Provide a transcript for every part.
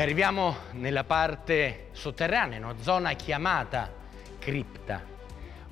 arriviamo nella parte sotterranea, una zona chiamata cripta.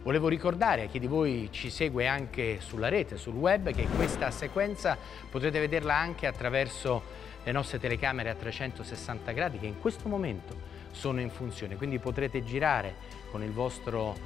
Volevo ricordare a chi di voi ci segue anche sulla rete, sul web, che questa sequenza potrete vederla anche attraverso le nostre telecamere a 360 gradi che in questo momento sono in funzione, quindi potrete girare con il vostro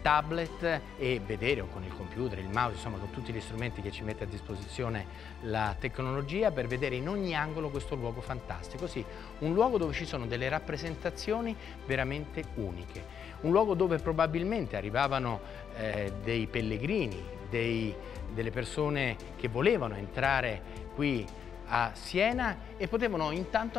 tablet e vedere o con il computer, il mouse, insomma con tutti gli strumenti che ci mette a disposizione la tecnologia per vedere in ogni angolo questo luogo fantastico, sì, un luogo dove ci sono delle rappresentazioni veramente uniche, un luogo dove probabilmente arrivavano eh, dei pellegrini, dei, delle persone che volevano entrare qui a Siena e potevano intanto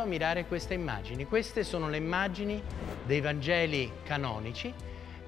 ammirare queste immagini. Queste sono le immagini dei Vangeli canonici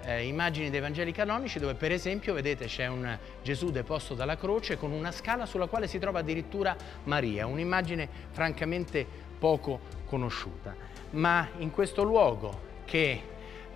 eh, immagini dei Vangeli canonici dove per esempio vedete c'è un Gesù deposto dalla croce con una scala sulla quale si trova addirittura Maria, un'immagine francamente poco conosciuta. Ma in questo luogo che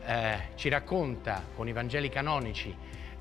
eh, ci racconta con i Vangeli canonici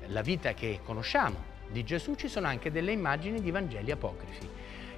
la vita che conosciamo di Gesù ci sono anche delle immagini di Vangeli apocrifi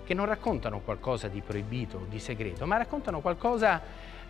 che non raccontano qualcosa di proibito o di segreto, ma raccontano qualcosa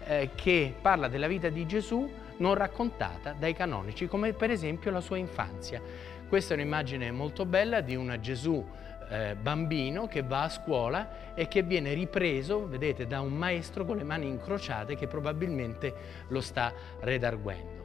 eh, che parla della vita di Gesù non raccontata dai canonici, come per esempio la sua infanzia. Questa è un'immagine molto bella di un Gesù eh, bambino che va a scuola e che viene ripreso, vedete, da un maestro con le mani incrociate che probabilmente lo sta redarguendo.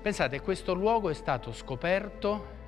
Pensate, questo luogo è stato scoperto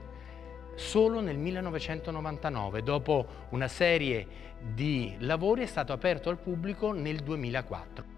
solo nel 1999, dopo una serie di lavori è stato aperto al pubblico nel 2004.